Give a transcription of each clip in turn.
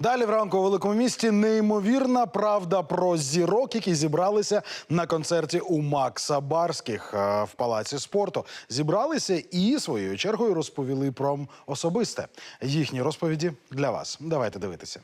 Далі в ранку у великому місті неймовірна правда про зірок, які зібралися на концерті у Макса Барських е, в палаці спорту. Зібралися і своєю чергою розповіли про особисте. Їхні розповіді для вас. Давайте дивитися.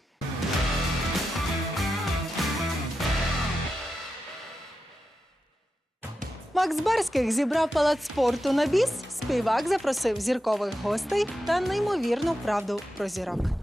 Макс Барських зібрав палац спорту на біс. Співак запросив зіркових гостей та неймовірну правду про зірок.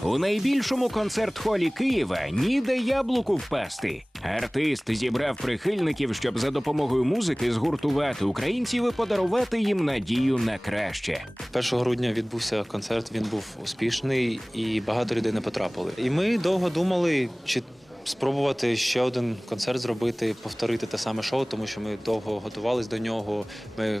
У найбільшому концерт-холі Києва ніде яблуку впасти. Артист зібрав прихильників, щоб за допомогою музики згуртувати українців і подарувати їм надію на краще. 1 грудня відбувся концерт. Він був успішний і багато людей не потрапили. І ми довго думали, чи спробувати ще один концерт зробити, повторити те саме шоу, тому що ми довго готувалися до нього. Ми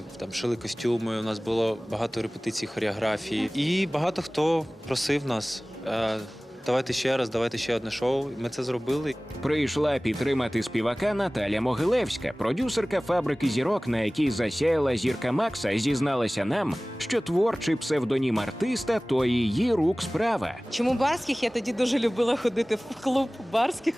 там шили костюми. У нас було багато репетицій, хореографії, і багато хто просив нас. «Е, Давайте ще раз, давайте ще одне шоу. Ми це зробили. Прийшла підтримати співака Наталя Могилевська, продюсерка фабрики зірок, на якій засяяла зірка Макса, зізналася нам, що творчий псевдонім артиста то її рук справа. Чому барських? Я тоді дуже любила ходити в клуб барських.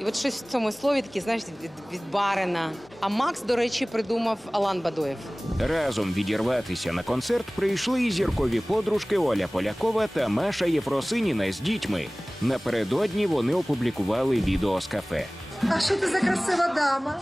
І от щось в цьому слові таке, знаєш, від, від барина. А Макс, до речі, придумав Алан Бадоєв. Разом відірватися на концерт прийшли і зіркові подружки Оля Полякова та Маша Єфросиніна з дітьми. Напередодні вони опублікували відео з кафе. А що ти за красива дама?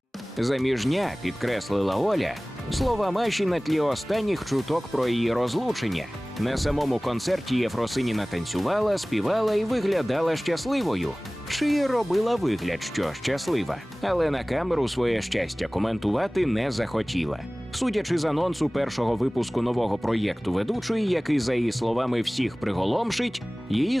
Заміжня підкреслила Оля. Слова Маші на тлі останніх чуток про її розлучення. На самому концерті Єфросиніна танцювала, співала і виглядала щасливою. Чи робила вигляд, що щаслива, але на камеру своє щастя коментувати не захотіла. Судячи з анонсу першого випуску нового проєкту ведучої, який, за її словами, всіх приголомшить, її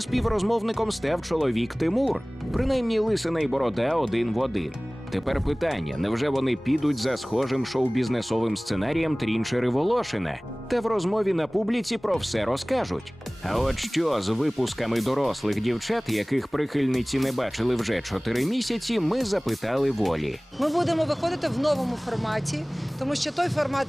співрозмовником став чоловік Тимур. Принаймні лисина й борода один в один. Тепер питання: невже вони підуть за схожим шоу-бізнесовим сценарієм Трінчери Волошина? Та в розмові на публіці про все розкажуть. А от що з випусками дорослих дівчат, яких прихильниці не бачили вже чотири місяці, ми запитали волі. Ми будемо виходити в новому форматі, тому що той формат,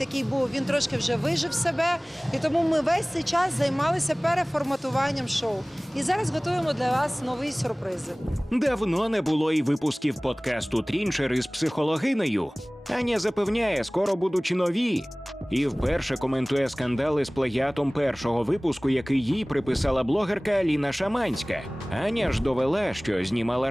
який був, він трошки вже вижив себе, і тому ми весь цей час займалися переформатуванням шоу. І зараз готуємо для вас нові сюрпризи. Давно не було і випусків подкасту Трінчер із психологинею. Аня запевняє, скоро будуть нові. І вперше коментує скандали з плагіатом першого випуску, який їй приписала блогерка Аліна Шаманська. Аня ж довела, що знімала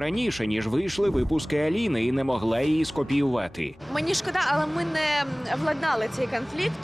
раніше, ніж вийшли випуски Аліни, і не могла її скопіювати. Мені шкода, але ми не владнали цей конфлікт.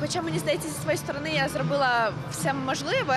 Хоча мені здається, зі своєї сторони я зробила все можливе.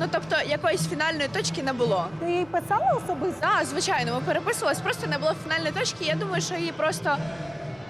Ну тобто якоїсь фінальної точки не було. Ти їй писала особисто? Так, звичайно, ми переписувалися, просто не було фінальної точки. Я думаю, що її просто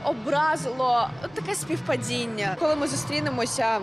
образило таке співпадіння. Коли ми зустрінемося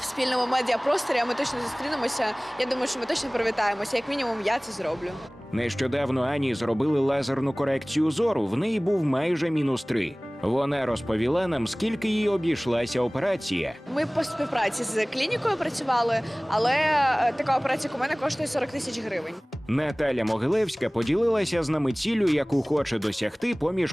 в спільному медіапросторі, а ми точно зустрінемося. Я думаю, що ми точно привітаємося. Як мінімум, я це зроблю. Нещодавно Ані зробили лазерну корекцію зору. В неї був майже мінус три. Вона розповіла нам, скільки їй обійшлася операція. Ми по співпраці з клінікою працювали, але е, така операція у мене коштує 40 тисяч гривень. Наталя Могилевська поділилася з нами ціллю, яку хоче досягти поміж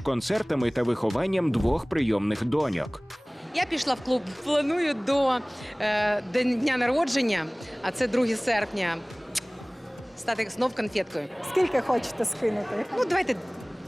концертами та вихованням двох прийомних доньок. Я пішла в клуб. Планую до е, дня народження, а це 2 серпня. Стати знов конфеткою. Скільки хочете скинути? Ну, давайте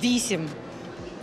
вісім.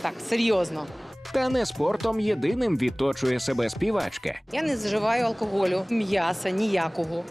Так, серйозно. Та не спортом єдиним відточує себе співачка. Я не вживаю алкоголю, м'яса ніякого.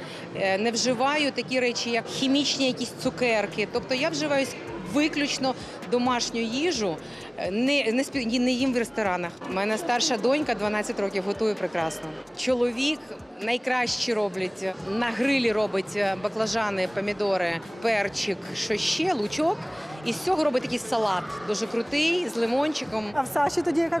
Е, Не вживаю такі речі, як хімічні якісь цукерки. Тобто я вживаю виключно домашню їжу, е, не, не, спі- не їм в ресторанах. У мене старша донька 12 років готує прекрасно. Чоловік найкраще робить на грилі робить е, баклажани, помідори, перчик, що ще, лучок. І з цього робить такий салат, дуже крутий, з лимончиком. А в Саші тоді яка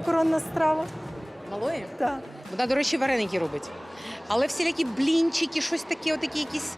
коронна страва? Малої? Так. Вона, до речі, вареники робить. Але всілякі блінчики, щось таке, отакі якісь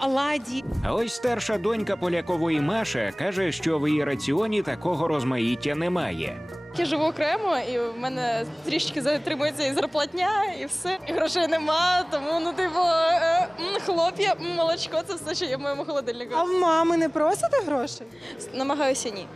оладі. А ось старша донька полякової Маша каже, що в її раціоні такого розмаїття немає. Я живу окремо, і в мене трішки затримується і зарплатня, і все. І грошей нема, тому ну типу е, м, хлоп'я, м, молочко це все, що є в моєму холодильнику. А в мами не просите грошей? Намагаюся ні.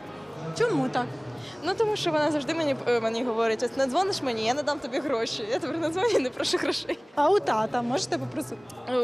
Чому так? Ну тому що вона завжди мені е, мені говорить: ось не дзвониш мені, я не дам тобі гроші. Я тепер не дзвоню, не прошу грошей. А у тата можете попросити?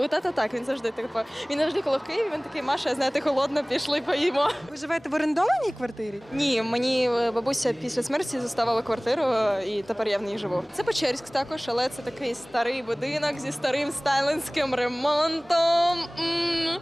У тата так, він завжди типу, він завжди коли в Києві, він такий Маша, я знаю, ти холодна, пішли поїмо. Ви живете в орендованій квартирі? Ні, мені е, бабуся після смерті заставила квартиру, і тепер я в ній живу. Це Печерськ також, але це такий старий будинок зі старим сталінським ремонтом. М.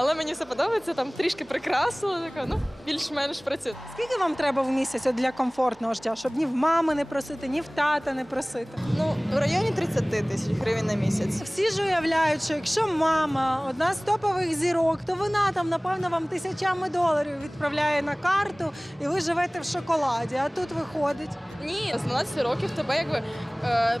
Але мені все подобається, там трішки прикрасило, така, ну більш-менш працює. Скільки вам треба в місяць от для комфортного життя, щоб ні в мами не просити, ні в тата не просити? Ну, в районі 30 тисяч гривень на місяць. Всі ж уявляють, що якщо мама одна з топових зірок, то вона там, напевно, вам тисячами доларів відправляє на карту, і ви живете в шоколаді. А тут виходить. Ні, з 12 років тебе якби е,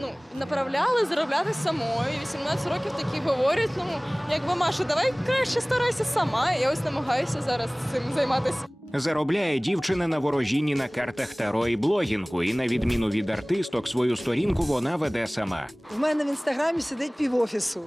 ну, направляли заробляти самою. І 18 років такі говорять, ну якби Маша, давай краще старайся сама. Я ось намагаюся зараз цим займатися. Заробляє дівчина на ворожінні на картах Таро і блогінгу, і на відміну від артисток, свою сторінку вона веде сама. В мене в інстаграмі сидить півофісу.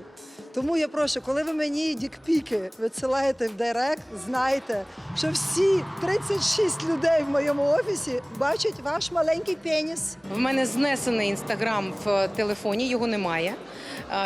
Тому я прошу, коли ви мені дікпіки відсилаєте в директ, знайте, що всі 36 людей в моєму офісі бачать ваш маленький пеніс. В мене знесений інстаграм в телефоні, його немає.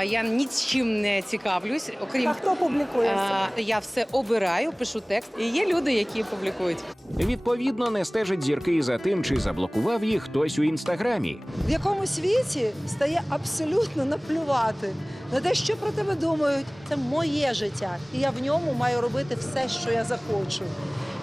Я нічим не цікавлюсь, окрім А хто публікує? все? е, я все обираю, пишу текст. І є люди, які публікують. Відповідно, не стежить зірки і за тим, чи заблокував їх хтось у інстаграмі. В якому світі стає абсолютно наплювати на те, що про тебе думають. Це моє життя, і я в ньому маю робити все, що я захочу,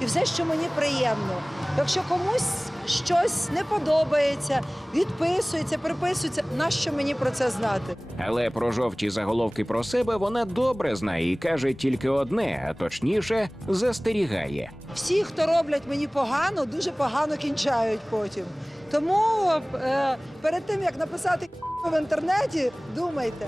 і все, що мені приємно. Якщо комусь щось не подобається, відписується, приписується, нащо мені про це знати? Але про жовті заголовки про себе вона добре знає і каже тільки одне, а точніше, застерігає. Всі, хто роблять мені погано, дуже погано кінчають потім. Тому е, перед тим як написати в інтернеті, думайте.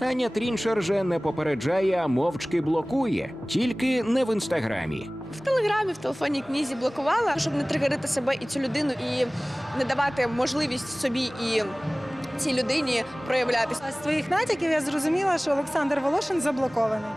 Аня Тріншер же не попереджає, а мовчки блокує, тільки не в інстаграмі. В телеграмі, в телефонній книзі блокувала, щоб не тригерити себе і цю людину, і не давати можливість собі і цій людині проявлятися. З твоїх натяків я зрозуміла, що Олександр Волошин заблокований.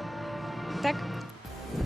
Так.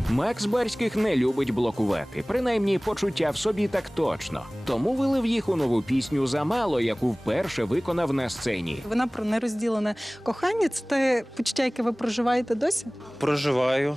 Макс Барських не любить блокувати, принаймні почуття в собі так точно. Тому вилив їх у нову пісню замало, яку вперше виконав на сцені. Вона про нерозділене кохання. Це те почуття, яке ви проживаєте досі? Проживаю,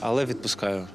але відпускаю.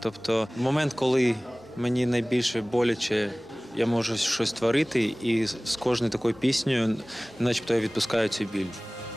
Тобто, момент, коли мені найбільше боляче, я можу щось творити, і з кожною такою піснею, начебто я відпускаю цю біль.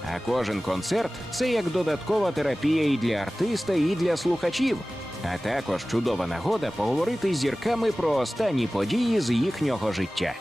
А кожен концерт це як додаткова терапія і для артиста, і для слухачів. А також чудова нагода поговорити з зірками про останні події з їхнього життя.